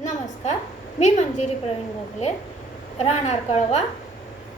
नमस्कार मी मंजिरी प्रवीण गोखले राहणार कळवा.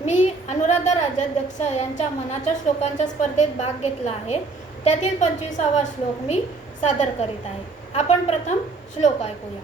मी अनुराधा राज्याध्यक्ष यांच्या मनाच्या श्लोकांच्या स्पर्धेत भाग घेतला आहे. त्यातील पंचवीसावा श्लोक मी सादर करीत आहे. आपण प्रथम श्लोक ऐकूया.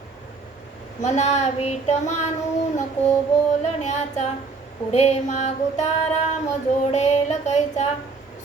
मना वीट मानू नको बोलण्याचा पुढे मागुता राम जोडेल कैचा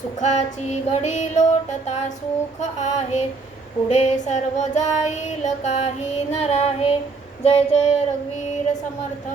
सुखाची घडी लोटता सुख आहे. पुढे सर्व जाईल काही न राहे जय जय रघुवीर समर्थ.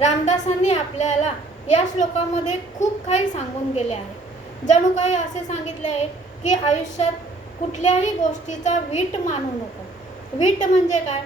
रामदासांनी आपल्याला या श्लोकामध्ये खूप काही सांगून गेले आहे. जणू काही असे सांगितले आहे की आयुष्यात कुठल्याही गोष्टीचा वीट मानू नको. वीट म्हणजे काय?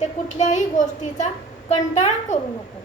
ते कुठल्याही गोष्टीचा कंटाळ करू नको.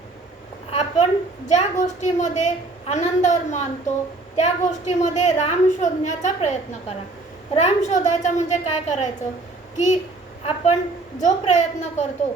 आपण ज्या गोष्टीमध्ये आनंदावर मानतो त्या गोष्टीमध्ये राम शोधण्याचा प्रयत्न करा. राम शोधायचा म्हणजे काय करायचं? की आपण जो प्रयत्न करतो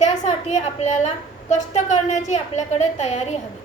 त्यासाठी आपल्याला कष्ट करण्याची आपल्याकडे तयारी हवी.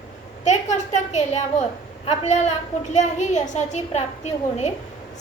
ते कष्ट केल्यावर आपल्याला कुठल्याही यशाची प्राप्ती होणे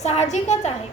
साहजिकच आहे.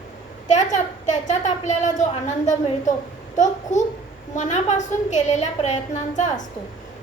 त्याच्यात त्याच्यात आपल्याला जो आनंद मिळतो तो खूप मनापासून केलेल्या प्रयत्नांचा असतो.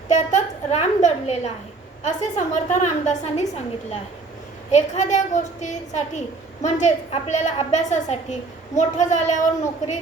त्यातच राम दडलेला आहे असे समर्थ रामदासांनी सांगितलं आहे. एखाद्या गोष्टीसाठी म्हणजेच आपल्याला अभ्यासासाठी मोठं झाल्यावर नोकरी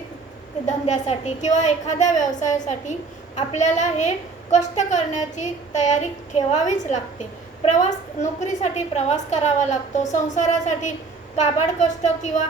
धंद्यासाठी किंवा एखाद्या व्यवसायासाठी आपल्याला हे कष्ट करण्याची तयारी ठेवावीच लागते. प्रवास नोकरीसाठी प्रवास करावा लागतो. संसारासाठी काबाड कष्ट किंवा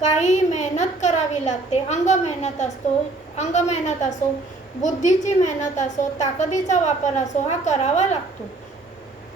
काही मेहनत करावी लागते. अंग मेहनत असतो अंग मेहनत असो बुद्धीची मेहनत असो ताकदीचा वापर असो हा करावा लागतो.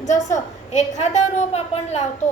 जसं एखादा रोप आपण लावतो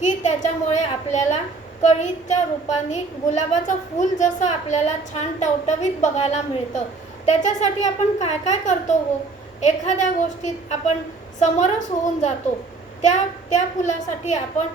की त्याच्यामुळे आपल्याला कळीच्या रूपाने गुलाबाचं फूल जसं आपल्याला छान टवटवीत बघायला मिळतं. त्याच्यासाठी आपण काय काय करतो हो? एखाद्या गोष्टीत आपण समरस होऊन जातो. त्या त्या फुलासाठी आपण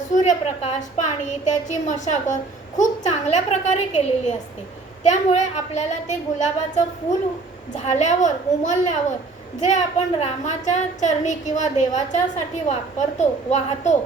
सूर्यप्रकाश पाणी त्याची मशागत खूप चांगल्या प्रकारे केलेली असते. त्यामुळे आपल्याला ते गुलाबाचं फूल झाल्यावर उमलल्यावर जे आपण रामाच्या चरणी किंवा देवाच्यासाठी वापरतो वाहतो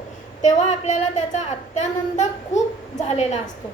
तेव्हा आपल्याला त्याचा अत्यानंद खूप झालेला असतो.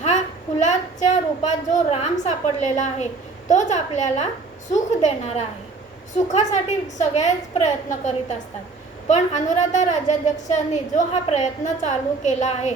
हा फुलाच्या रूपात जो राम सापडलेला आहे तोच आपल्याला सुख देणारा आहे. सुखासाठी सगळ्याच प्रयत्न करीत असतात. पण अनुराधा राज्याध्यक्षांनी जो हा प्रयत्न चालू केला आहे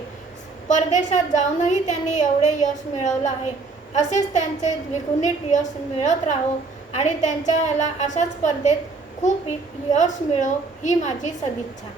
परदेशात जाऊनही त्यांनी एवढे यश मिळवलं आहे. असेच त्यांचे द्विगुणित यश मिळत राहो आणि त्यांच्या अशा अशाच स्पर्धेत खूप यश मिळो ही माझी सदिच्छा.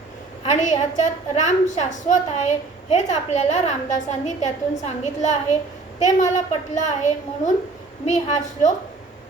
आणि ह्याच्यात राम शाश्वत आहे हेच आपल्याला रामदासांनी त्यातून सांगितलं आहे. ते मला पटलं आहे म्हणून मी हा श्लोक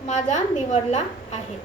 माझा निवडला आहे.